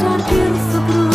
gwaed a'r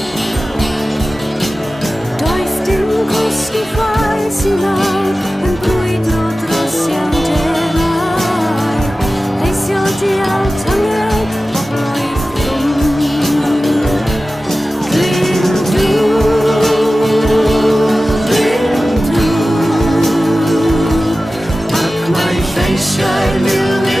my face I